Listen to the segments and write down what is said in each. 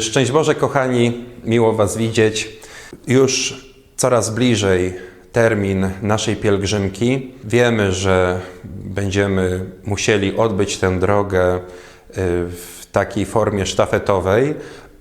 Szczęść Boże, kochani, miło Was widzieć. Już coraz bliżej termin naszej pielgrzymki. Wiemy, że będziemy musieli odbyć tę drogę y, w takiej formie sztafetowej,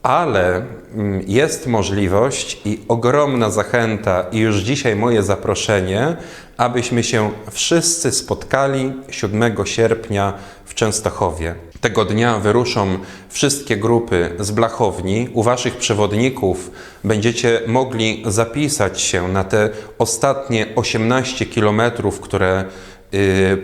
ale mm, jest możliwość i ogromna zachęta, i już dzisiaj moje zaproszenie, abyśmy się wszyscy spotkali 7 sierpnia w Częstochowie. Tego dnia wyruszą wszystkie grupy z Blachowni. U Waszych przewodników będziecie mogli zapisać się na te ostatnie 18 kilometrów, które y,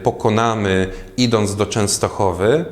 pokonamy idąc do Częstochowy.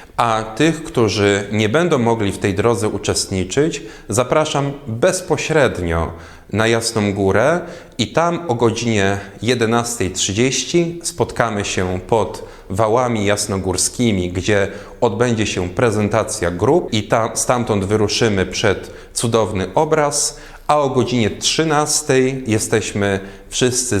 A tych, którzy nie będą mogli w tej drodze uczestniczyć, zapraszam bezpośrednio na Jasną Górę i tam o godzinie 11.30 spotkamy się pod wałami jasnogórskimi, gdzie odbędzie się prezentacja grup i tam, stamtąd wyruszymy przed cudowny obraz, a o godzinie 13 jesteśmy wszyscy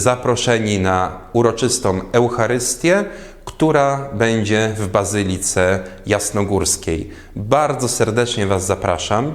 zaproszeni na uroczystą Eucharystię, która będzie w Bazylice Jasnogórskiej. Bardzo serdecznie Was zapraszam.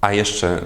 A jeszcze,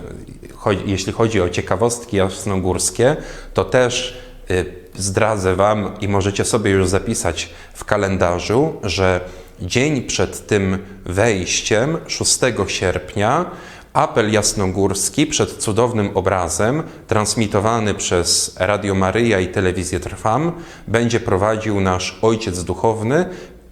jeśli chodzi o ciekawostki jasnogórskie, to też y, zdradzę Wam i możecie sobie już zapisać w kalendarzu, że dzień przed tym wejściem, 6 sierpnia, apel jasnogórski przed cudownym obrazem, transmitowany przez Radio Maryja i Telewizję Trwam, będzie prowadził nasz ojciec duchowny,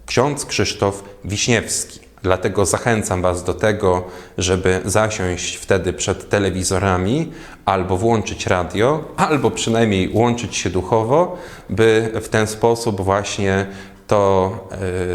ksiądz Krzysztof Wiśniewski. Dlatego zachęcam Was do tego, żeby zasiąść wtedy przed telewizorami, albo włączyć radio, albo przynajmniej łączyć się duchowo, by w ten sposób właśnie to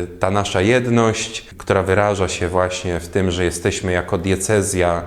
y, ta nasza jedność, która wyraża się właśnie w tym, że jesteśmy jako diecezja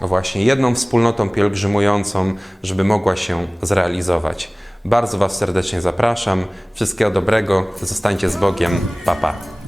właśnie jedną wspólnotą pielgrzymującą, żeby mogła się zrealizować. Bardzo Was serdecznie zapraszam. Wszystkiego dobrego. Zostańcie z Bogiem. Papa. Pa.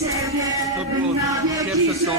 Siebie, bym na wieki żył.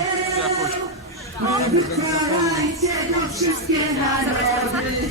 Wychwalajcie go wszystkie narody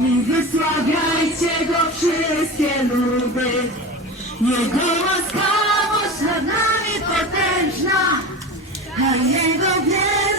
i wysławiajcie go wszystkie ludy. Jego łaskawość nad nami potężna, a Jego wierność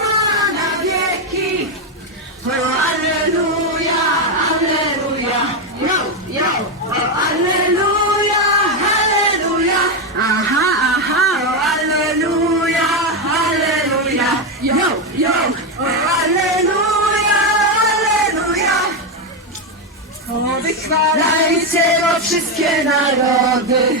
wychwalajcie go wszystkie narody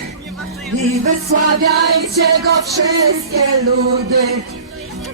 i wysławiajcie go wszystkie ludy.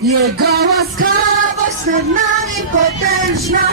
Jego łaskawość nad nami potężna,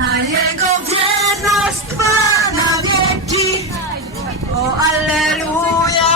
a jego wierność trwa na wieki. O, Alleluja,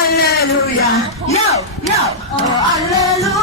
Alleluja, yo, yo, o, Alleluja,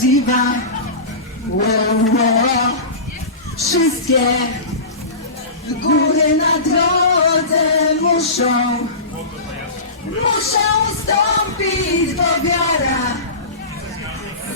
prawdziwa. Wow, wow. Wszystkie góry na drodze muszą, muszą ustąpić, bo wiara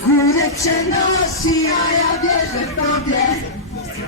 górę przenosi, a ja wierzę w tobie.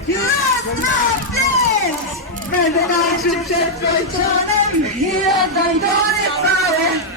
Raz, dwa, pięć! Będę tańczył przed Ojcem i oddam do nic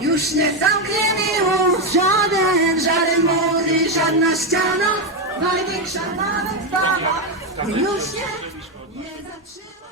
już nie zamknie mi ust. Żaden, żaden i żadna ściana, największa nawet fala, już nie, nie zatrzyma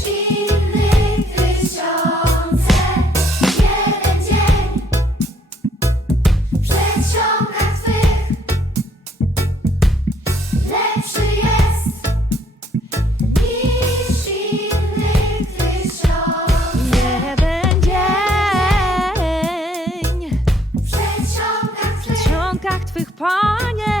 panie.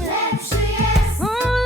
Lepszy jest.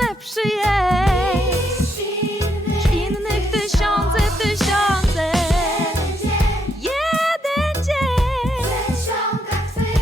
Lepszy jest. Niż innych tysiące, tysiące. Jeden dzień. Jeden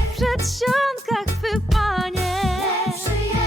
W przedsionkach twych, panie.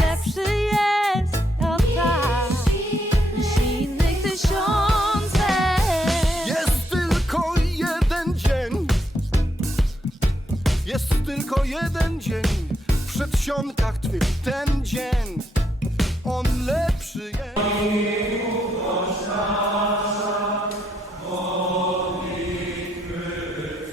Lepszy jest. O innych tysiące. Jest tylko jeden dzień. Jest tylko jeden dzień kieszonkach twych ten dzień. On lepszy jest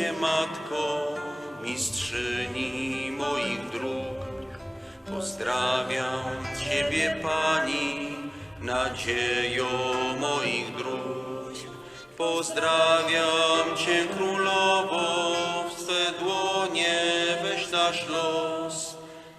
Ciebie, Matko, mistrzyni moich dróg. Pozdrawiam Ciebie, Pani, nadziejo moich dróg. Pozdrawiam Cię, Królowo, w swe dłonie weź nasz los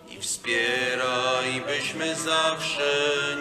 i wspieraj, byśmy zawsze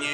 nieśli